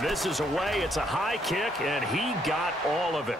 This is away. It's a high kick, and he got all of it.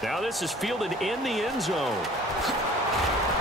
Now this is fielded in the end zone.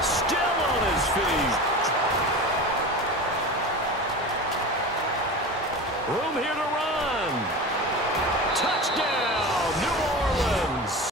Still on his feet. Room here to run. Touchdown,